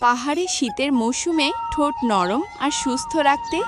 পাহাড়ে শীতের মৌসুমে ঠোঁট নরম আর সুস্থ রাখতে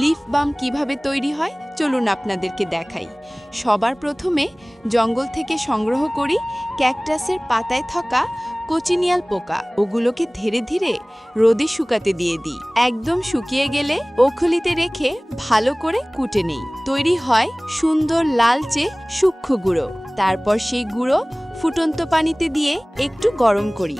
লিফ বাম কীভাবে তৈরি হয়, চলুন আপনাদেরকে দেখাই। সবার প্রথমে জঙ্গল থেকে সংগ্রহ করি ক্যাকটাসের পাতায় থাকা কোচিনিয়াল পোকা। ওগুলোকে ধীরে ধীরে রোদে শুকাতে দিয়ে দিই। একদম শুকিয়ে গেলে ওখলিতে রেখে ভালো করে কুটে নেই। তৈরি হয় সুন্দর লালচে সূক্ষ্ম গুঁড়ো। তারপর সেই গুঁড়ো ফুটন্ত পানিতে দিয়ে একটু গরম করি।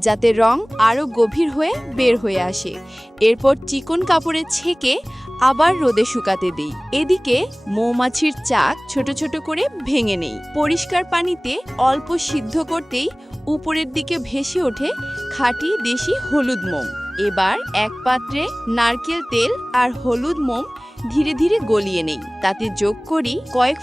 যাতে রং আরও গভীর হয়ে বের হয়ে আসে। এরপর চিকন কাপড়ে ছেঁকে আবার রোদে শুকাতে দিই। এদিকে মৌমাছির চাক ছোট ছোট করে ভেঙে নেই। পরিষ্কার পানিতে অল্প সিদ্ধ করতেই উপরের দিকে ভেসে ওঠে খাঁটি দেশি হলুদ মোম। এবার এক পাত্রে নারকেল তেল আর হলুদ মোম ধীরে ধীরে গলিয়ে নেই। তাতে যোগ করি কয়েক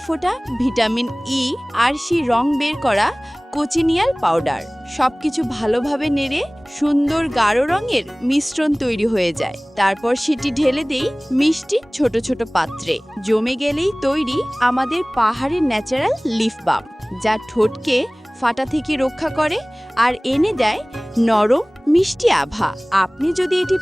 ফোঁটা ভিটামিন ই আর সি রং বের করা কোচিনিয়াল পাউডার। সবকিছু ভালোভাবে নেড়ে সুন্দর গাঢ় রঙের মিশ্রণ তৈরি হয়ে যায়। তারপর সেটি ঢেলে দেই মিষ্টি ছোট ছোট পাত্রে। জমে গেলেই তৈরি আমাদের পাহাড়ের ন্যাচারাল লিফ বাম, যা ঠোঁটকে ফাটা থেকে রক্ষা করে আর এনে দেয় নরম, মিষ্টি আভা। আপনি যদি এটি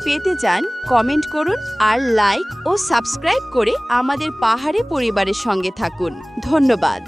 পেতে চান, কমেন্ট করুন আর লাইক ও সাবস্ক্রাইব করে আমাদের পাহাড়ে পরিবারের সঙ্গে থাকুন। ধন্যবাদ।